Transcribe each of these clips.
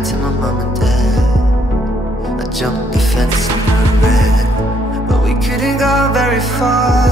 lied to my mom and dad. I jumped the fence and I ran, but we couldn't go very far.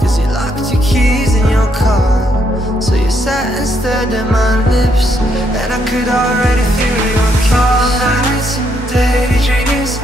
Cause you locked your keys in your car. So you sat and stared at my lips, and I could already feel your kiss. Nights and daydreams,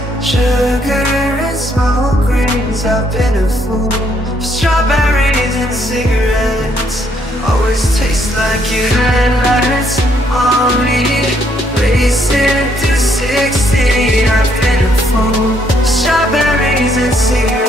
16, I've been a fool strawberries and cigarettes.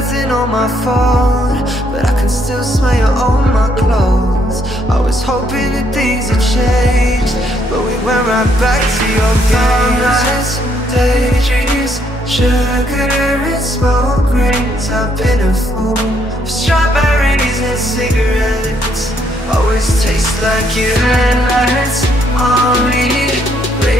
Nothing on my phone, but I can still smell you on my clothes. I was hoping that things had changed, but we went right back to your games. and daydreams, sugar and smoke rings. I've been a fool for strawberries and cigarettes. Always taste like you and on